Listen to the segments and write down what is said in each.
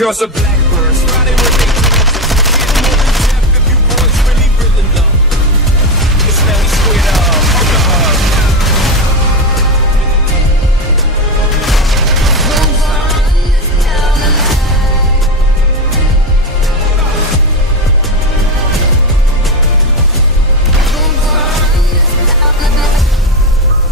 girls are blackbirds.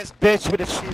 Ass bitch with a shield.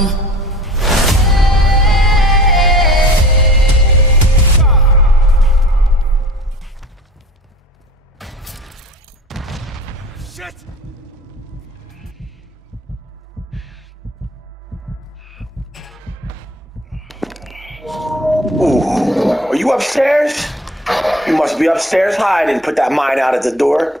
Upstairs hiding. Put that mine out at the door.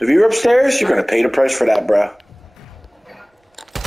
If you're upstairs, you're gonna pay the price for that, bro.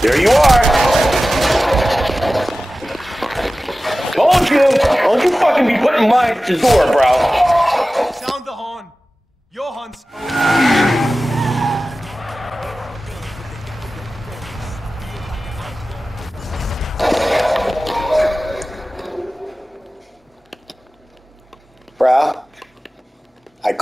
There you are. Told you. Don't you fucking be putting mine at the door, bro.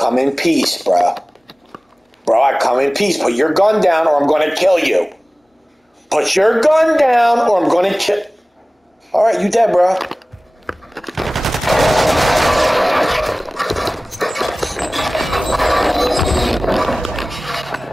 Come in peace, bro. Bro, I come in peace. Put your gun down or I'm gonna kill you. Put your gun down or I'm gonna kill. Alright, you dead, bro.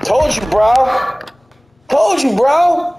Told you, bro. Told you, bro.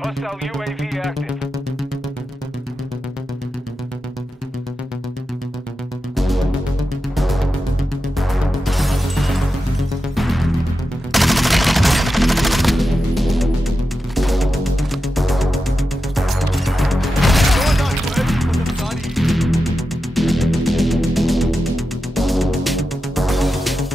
Hostile UAV active.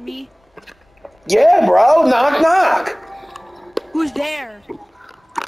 Are you talking to me? Yeah, bro. Knock, knock. Who's there?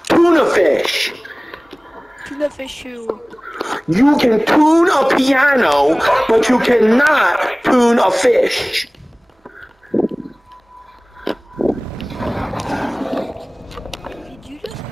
Tuna fish. Tuna fish who? You can tune a piano, but you cannot tune a fish. Did you just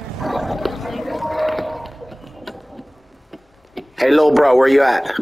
Hey, little bro, where you at?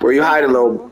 Where you hiding, little?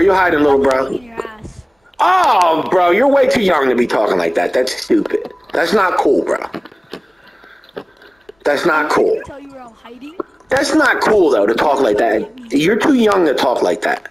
Where you hiding, little bro? in your ass? Oh, bro, you're way too young to be talking like that. That's stupid. That's not cool, bro. That's not cool. Did I tell you where I'm hiding? That's not cool though to talk like that. You're too young to talk like that.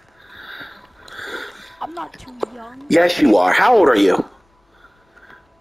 I'm not too young. Yes, you are. How old are you?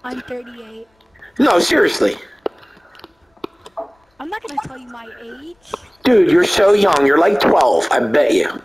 I'm 38. No, seriously. I'm not gonna tell you my age. Dude, you're so young. You're like 12, I bet you.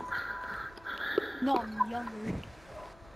No, I'm younger.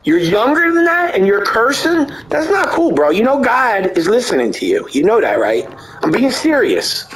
You're younger than that and you're cursing? That's not cool, bro. You know God is listening to you. You know that, right? I'm being serious.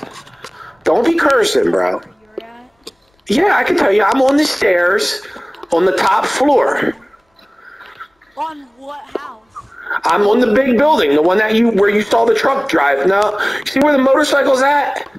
Don't be cursing, bro. Where you're at? Yeah, I can tell you. I'm on the stairs on the top floor. On what house? I'm on the big building, the one that you where you saw the truck drive. Now, see where the motorcycle's at?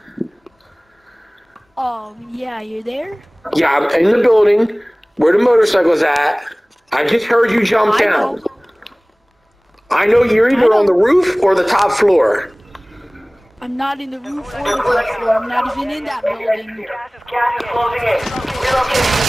Oh, yeah, you're there? Yeah, I'm in the building where the motorcycle's at. I just heard you jump I down. know. I know you're either on the roof or the top floor. I'm not in the roof or the top floor. I'm not even in that building. Gas is closing in. Relocating.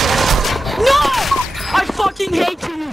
No! I fucking hate you!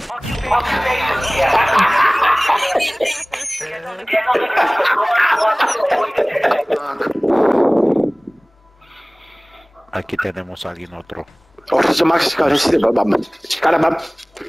Aquí tenemos a alguien otro. Oh, so Max Caramba,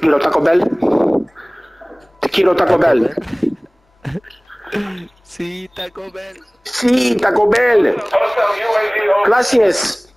Kilo Taco Bell. Tequila Taco Bell. Sí, Taco Bell. Sí, Taco Bell. Gracias.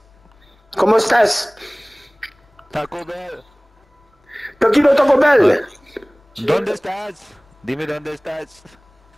¿Cómo estás? Taco Bell. Tequila Taco Bell. ¿Dónde estás? Dime dónde estás.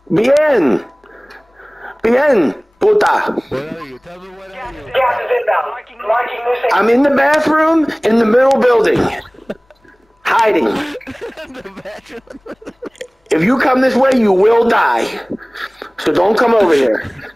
Bien. Bien, puta. Where are you? Tell me where are you? Gas is inbound. Marking new safe. I'm in the bathroom in the middle building. Hiding. If you come this way, you will die. So don't come over here.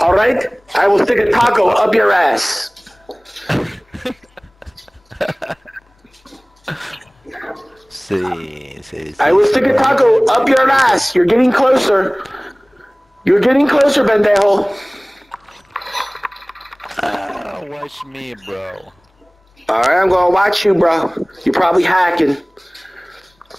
All right? I will stick a taco up your ass. Sí, sí, sí. I will stick a taco up your ass. You're getting closer. You're getting closer, pendejo. Ah, watch me, bro. All right, I'm gonna watch you, bro. You're probably hacking.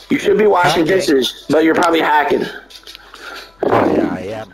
You should be washing Hacking? dishes, but you're probably hacking. Oh, yeah, I am.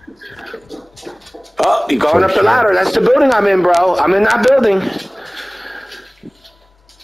Oh, you're going up the ladder. That's the building I'm in, bro. I'm in that building.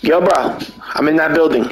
Yo, bro, I'm in that building.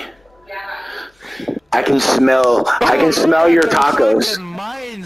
I can smell. I can smell your tacos.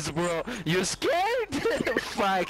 Bro. You scared? Fuck.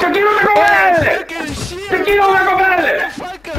Tequila Taco Bell! Oh, Tequila Taco Bell! Fucker.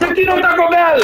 Tequila Taco Bell!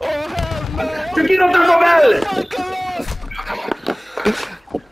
Oh. Tequila Taco Bell!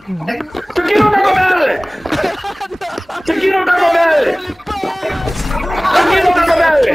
Tequila Taco Bell! Tequila Taco Bell! Tequila Taco Bell! The.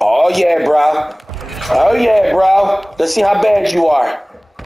Oh yeah, bro. Oh yeah, bro. Let's see how bad you are.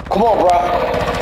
Come on, bro.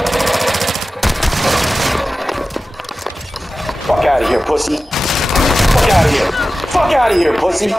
Out of here, pussy. Fuck out of here. Fuck out of here, pussy.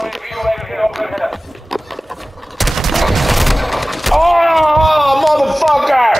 Oh, motherfucker!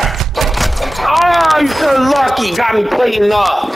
Ah, you so lucky. Got me plating up.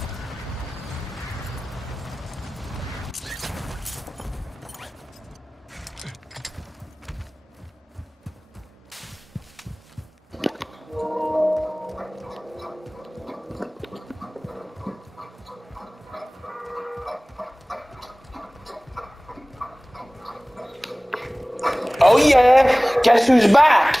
Guess who's back?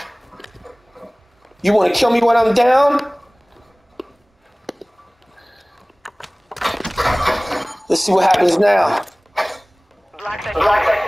You want to kill me when I'm down? Let's see what happens now. Black side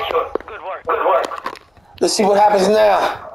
secure. Good work. Good work. Let's see what happens now.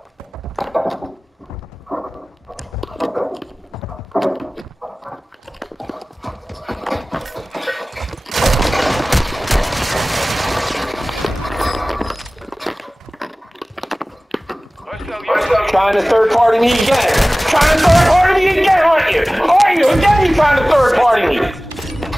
Let's go. Let's go. Trying to third party me again. Trying to third party me again, aren't you? Are you? Again, you trying to third party me?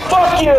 Fuck you!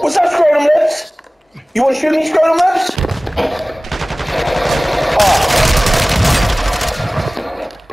What's up, scrotum lips? You want to shoot me, scrotum lips? Oh.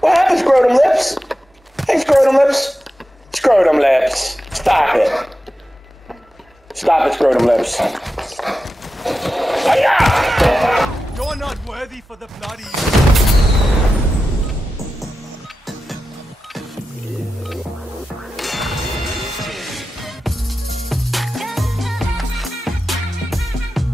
What happened, scrotum lips? Hey, scrotum lips. Scrotum lips. Stop it. Stop it, scrotum lips. You're not worthy for the bloody.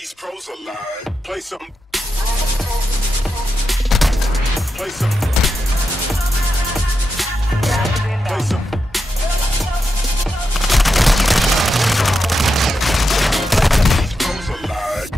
These pros lying. Play something. Play something.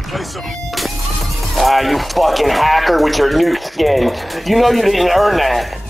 Play something. Ah, you fucking hacker with your nuke skin. You know you didn't earn that.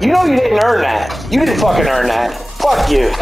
You know you didn't earn that. You didn't fucking earn that. Fuck you.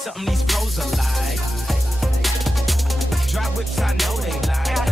Something these pros are like. Drop whips, I know they lie. Yeah,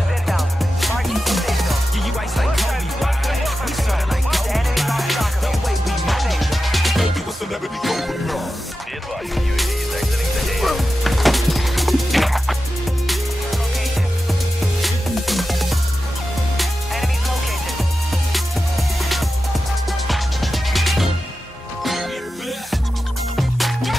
you ice like Kobe, right? We sorta like Kobe, right? The way we move. You a celebrity overnight.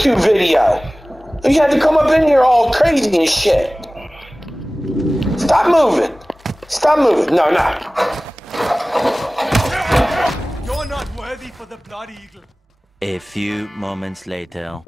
YouTube video. You had to come up in here all crazy and shit. Stop moving. Stop moving. No, no. You're not worthy for the blood eagle. A few moments later.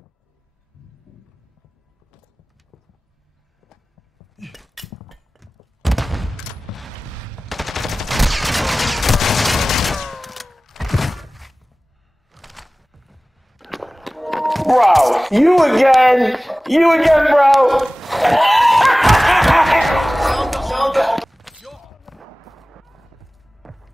Bro, you again. You again, bro.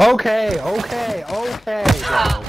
okay, okay, okay. Bro.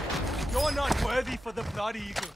You're not worthy for the blood eagle.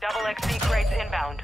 Double XP crates inbound.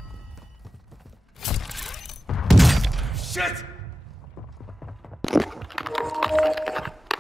Shit!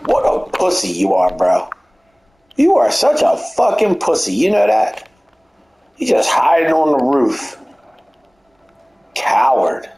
What a pussy you are, bro. You are such a fucking pussy. You know that? You just hiding on the roof. Coward.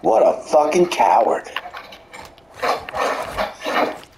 What a fucking coward.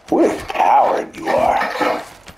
What a coward you are.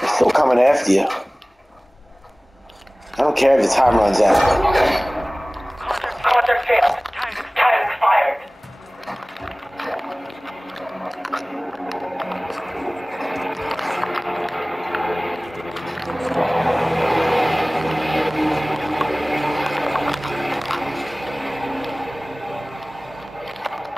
I'm still coming after you. I don't care if the time runs out. Contact.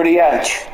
Over the edge.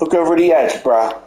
Look over the edge, bro.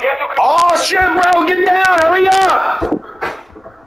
Oh shit, bro, get down, hurry up!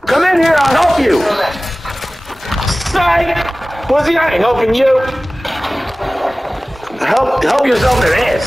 Come in here, I'll help you! Psych! Pussy, I ain't helping you! Help, help yourself to this!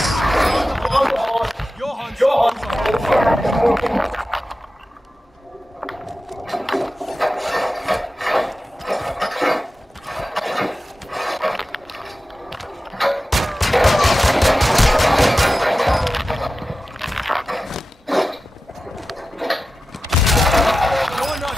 Your hunt's over.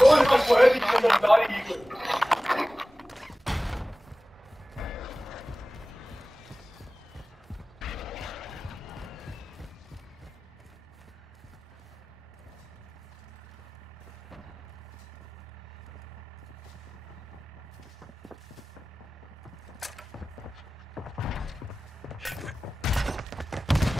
You're not worthy for the Blood Eagle.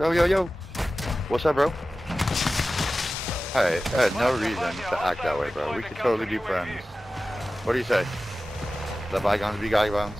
Yo, yo, yo. What's up, bro? Hey, I had no reason to act that way, bro. We could totally be friends. What do you say? Let bygones be bygones?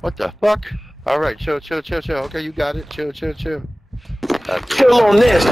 What the fuck? Alright, chill, chill, chill, chill. Okay, you got it. Chill, chill, chill. That's it. Chill on this!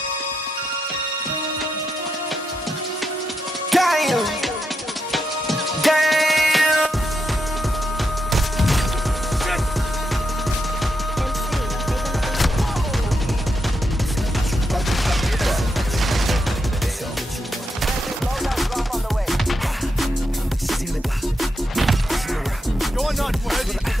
Not? Worthy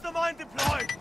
Cluster mine deployed!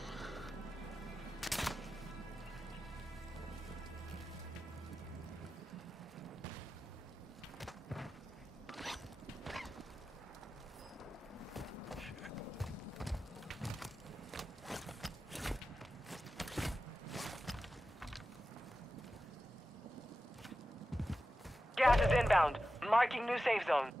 Marking new safe zone.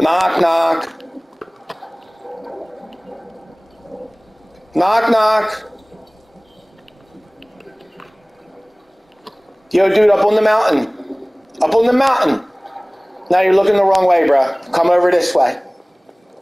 Knock, knock. Knock, knock. Yo, dude, up on the mountain. Up on the mountain. Now you're looking the wrong way, bro. Come over this way.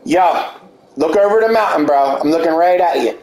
Yo, look over the mountain, bro. I'm looking right at you.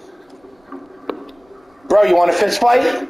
Bro, you want a fist fight?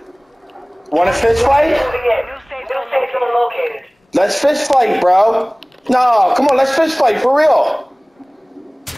Want a fist fight? Moving in. New safe zone located. Let's fist fight, bro. No, come on, let's fist fight for real.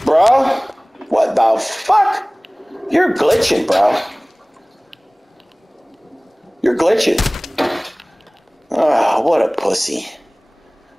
Bro, what the fuck? You're glitching, bro. You're glitching. Ah, what a pussy.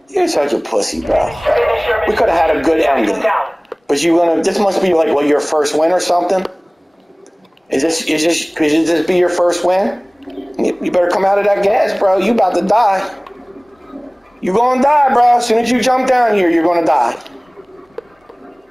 You're such a pussy, bro. We could have had a good ending. But you gonna this must be like what your first win or something? Is this is this could this be your first win? You better come out of that gas, bro. You about to die. You're gonna die, bro. As soon as you jump down here, you're gonna die.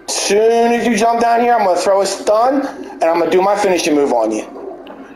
As Soon as you jump down here, I'm gonna throw a stun and I'm gonna do my finishing move on you.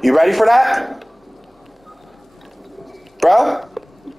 You ready for that? Bro?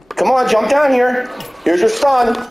Come on, jump down here. Here's your stun.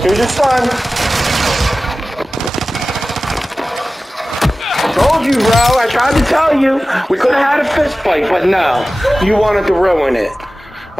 Here's your stun. I Told you, bro. I tried to tell you. We could have had a fist fight, but no. You wanted to ruin it.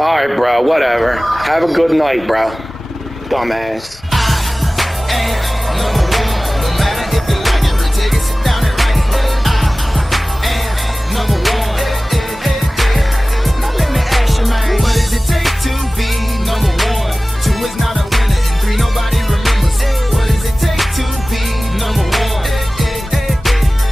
Alright, bro. Whatever. Have a good night, bro. Dumbass.